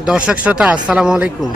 দর্শক শ্রোতা, আসসালামু আলাইকুম।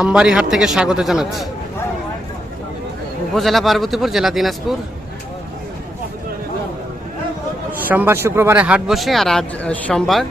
আমবাড়ি হাট থেকে স্বাগত জানাচ্ছি। উপজেলা পার্বতীপুর, জেলা দিনাজপুর। সোমবার শুক্রবারে হাট বসে আর আজ সোমবার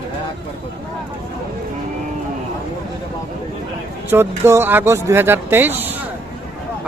চোদ্দ আগস্ট দুই হাজার তেইশ।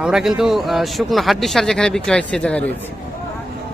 আমরা কিন্তু শুকনো হাড্ডি সার যেখানে বিক্রি হয় সে জায়গায় রয়েছি।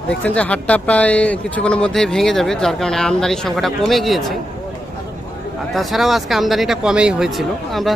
দেখছেন যে হাটটা প্রায় কিছুক্ষণের মধ্যেই ভেঙে যাবে, যার কারণে আমদানির সংখ্যাটা কমে গিয়েছে। আর তাছাড়াও আজকে আমদানিটা কমেই হয়েছিল। আমরা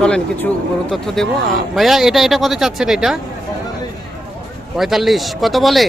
চলেন, কিছু গরু তথ্য দেবো। ভাইয়া, এটা এটা কত চাচ্ছেন এটা? পঁয়তাল্লিশ। কত বলে?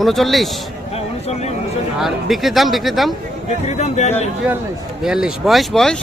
উনচল্লিশ? আর বিক্রির দাম বিক্রির দাম? বিয়াল্লিশ। বয়স বয়স?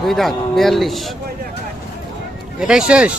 দুই দাঁত, বিয়াল্লিশ। এটাই শেষ?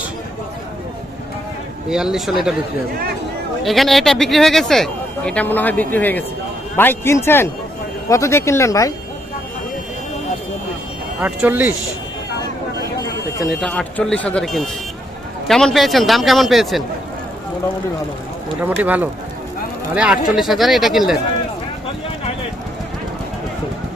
বিয়াল্লিশ হলে এটা বিক্রি হবে। এখানে এটা বিক্রি হয়ে গেছে? এটা মনে হয় বিক্রি হয়ে গেছে। ভাই, কিনছেন? কত দিয়ে কিনলেন ভাই? আটচল্লিশ। দেখছেন এটা আটচল্লিশ হাজারে কিনছে। কেমন পেয়েছেন? দাম কেমন পেয়েছেন? মোটামুটি ভালো। মোটামুটি ভালো। তাহলে আটচল্লিশ হাজারে এটা কিনলেন।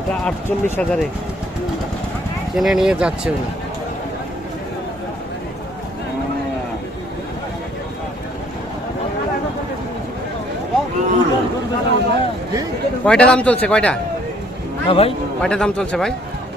এটা আটচল্লিশ হাজারে কিনে নিয়ে যাচ্ছে উনি। কয়টা দাম চলছে কয়টা? হ্যাঁ ভাই। কয়টা দাম চলছে ভাই?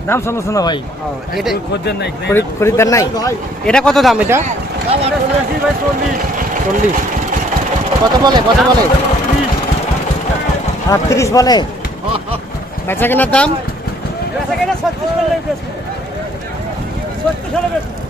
দাম সমস্যা না ভাই। ও, এটা খোঁজের নাই খরিদ- খরিদ্দার নাই? এটা কত দাম এটা? চল্লিশ। কত বলে কত বলে? আটত্রিশ বলে? বেচা কেনার দাম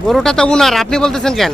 গরুটা তো উনার আপনি বলতেছেন কেন?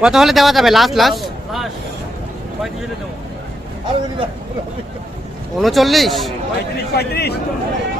কত হলে দেওয়া যাবে লাস্ট? লাস্ট। উনচল্লিশ?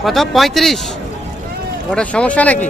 কত পঁয়ত্রিশ? ওটার সমস্যা নাকি?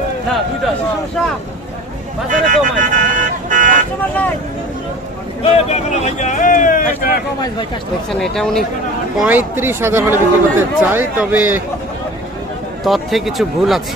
দেখছেন, এটা উনি পঁয়ত্রিশ হাজার হলে বিক্রি করতে চাই, তবে তথ্যে কিছু ভুল আছে।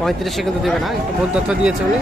পঁয়ত্রিশে কিন্তু দেবে না, একটু ভুল তথ্য দিয়েছে উনি।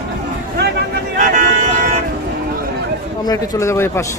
আমরা একটু চলে যাব এই পাশে।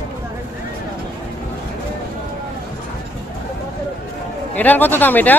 এটার কত দাম এটা?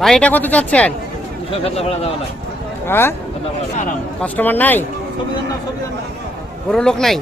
ভাই, এটা কত চাচ্ছেন? হ্যাঁ? কাস্টমার নাই? গরুর লোক নাই?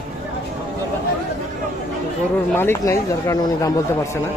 গরুর মালিক নাই, যার কারণে উনি দাম বলতে পারছে না।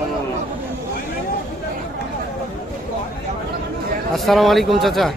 আসসালামু আলাইকুম, চাচা।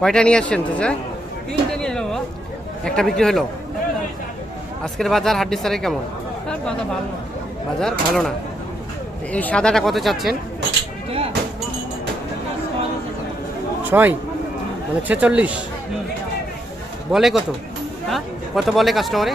কয়টা নিয়ে আসছেন, চাচা? একটা বিক্রি হলো? আজকের বাজার হাড্ডি সারে কেমন? ভালো। বাজার ভালো না? এই সাদাটা কত চাচ্ছেন? ছয়? মানে ছেচল্লিশ? বলে কত? হ্যাঁ? কত বলে কাস্টমারে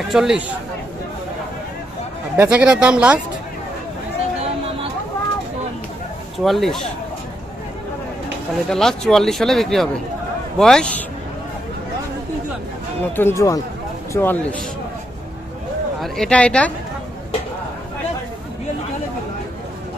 একচল্লিশ। আর বেচা কেনার দাম লাস্ট চুয়াল্লিশ। তাহলে এটা লাস্ট চুয়াল্লিশ হলে বিক্রি হবে। বয়স? নতুন জোয়ান, চুয়াল্লিশ। আর এটা এটা?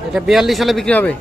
এটা বিয়াল্লিশ হলে বিক্রি হবে?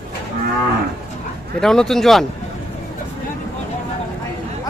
এটাও নতুন জোয়ান।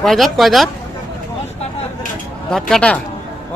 কয় দাঁত কয় দাঁত? দাঁত কাটা?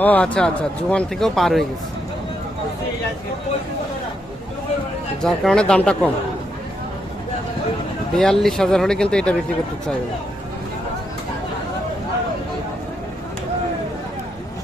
ও আচ্ছা আচ্ছা জোয়ান থেকেও পার হয়ে গেছে। যার কারণে দামটা কম। বিয়াল্লিশ হাজার হলে কিন্তু এটা বিক্রি করতে চাইবে না।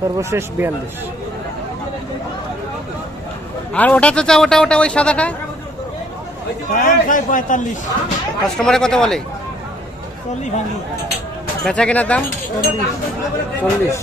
সর্বশেষ বিয়াল্লিশ। আর ওটা তো চা ওটা ওটা ওই সাদাটা? পঁয়তাল্লিশ। কাস্টমারে কত বলে? বেচা কেনার দাম? চল্লিশ।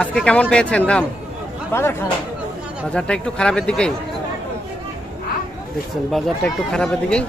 আজকে কেমন পেয়েছেন দাম? বাজার খারাপ। বাজারটা একটু খারাপের দিকেই। দেখছেন বাজারটা একটু খারাপের দিকেই।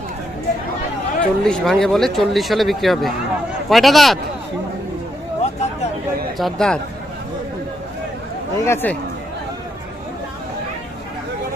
চল্লিশ ভাঙে বলে চল্লিশ হলে বিক্রি হবে। কয়টা দাঁত? চার দাঁত। ঠিক আছে।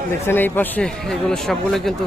দেখছেন এই পাশে এগুলো সবগুলো কিন্তু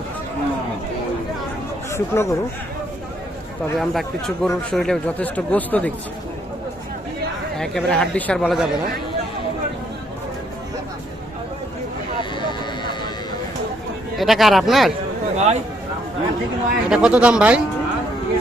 শুকনো গরু। তবে আমরা কিছু গরুর শরীরে যথেষ্ট গোস্ত দেখছি। একেবারে হাড্ডি সার বলা যাবে না। এটা কার আপনার? এটা কত দাম ভাই?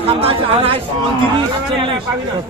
সাতাশ আঠাশ উনত্রিশ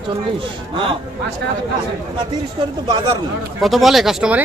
চল্লিশ। তিরিশ করে তো বাজার কত বলে কাস্টমারে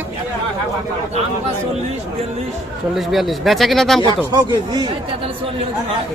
চল্লিশ বিয়াল্লিশ। বেচা কিনা দাম কত?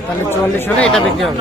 তাহলে চুয়াল্লিশ হলে এটা বিক্রি হবে।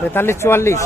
তেতাল্লিশ চুয়াল্লিশ।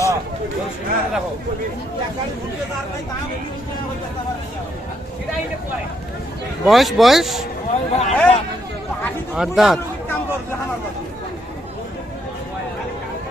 বয়স বয়স? আট দাঁত।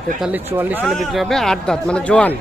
তেতাল্লিশ, চুয়াল্লিশ হলে বিক্রি হবে, আট দাঁত মানে জোয়ান।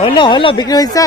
হইল হইল, বিক্রি হয়েছে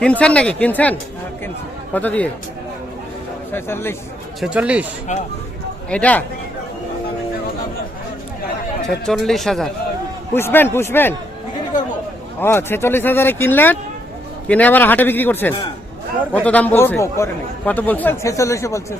কিনছেন নাকি? কিনছেন? কত দিয়ে? ছেচল্লিশ। এটা ছেচল্লিশ হাজার। পুষবেন পুষবেন। ও ছেচল্লিশ হাজারে কিনলেন? কিনে আবার হাটে বিক্রি করছেন? কত দাম বলছে? কত বলছে? ছেচল্লিশে বলছে।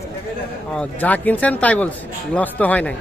যা কিনছেন তাই বলছে। লস তো হয় নাই।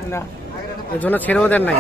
এর জন্য ছেড়েও দেন নাই।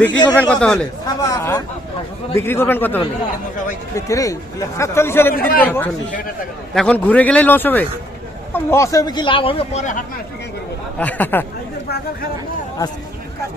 বিক্রি করবেন কত হলে? বিক্রি করবেন কত হলে? এখন ঘুরে গেলেই লস হবে? লস হবে কি লাভ হবে? পরে হাট না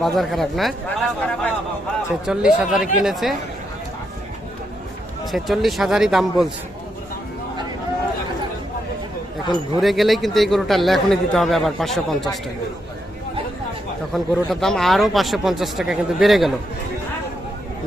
বাজার খারাপ না? ছেচল্লিশ হাজারে কিনেছে। ছেচল্লিশ হাজারই দাম বলছে। এখন ঘুরে গেলেই কিন্তু এই গরুটা লেখনে দিতে হবে আবার পাঁচশো পঞ্চাশ টাকা। তখন গরুটার দাম আরও পাঁচশো পঞ্চাশ টাকা কিন্তু বেড়ে গেল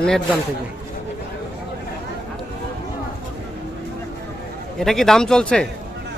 নেট দাম থেকে। এটা কি দাম চলছে?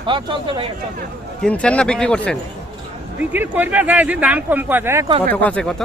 হ্যাঁ চলছে ভাই চলছে। কিনছেন না বিক্রি করছেন? বিক্রি করবে চাইছি দাম কম কত কছে কত?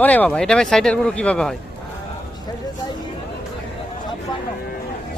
ওরে বাবা এটা ভাই সাইডের গরু কীভাবে হয়?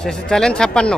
শেষে চাইলেন ছাপ্পান্ন।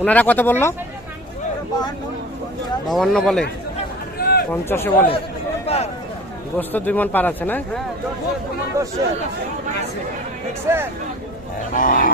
ওনারা কত বলল? বাউান্ন বলে। পঞ্চাশে বলে। গোস্ত দুই মন পার আছে না?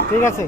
ঠিক আছে।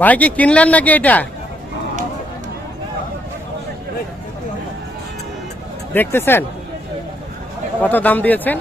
ভাই, কি কিনলেন নাকি এটা? দেখতেছেন? কত দাম দিয়েছেন?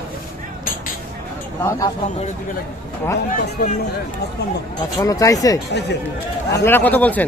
চাইছে? আপনারা কত বলছেন?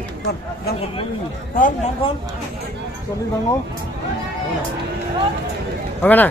হবে না?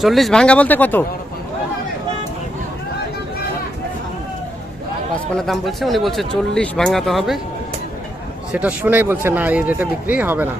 চল্লিশ ভাঙ্গা বলতে কত? পাঁচপানের দাম বলছে, উনি বলছে চল্লিশ ভাঙাতে হবে। সেটা শুনেই বলছে, না, এই রেটে বিক্রি হবে না।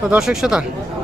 তো দর্শক শ্রোতা,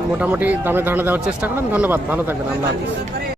মোটামুটি দামে ধারণা দেওয়ার চেষ্টা করলাম। ধন্যবাদ, ভালো থাকবেন, আল্লাহ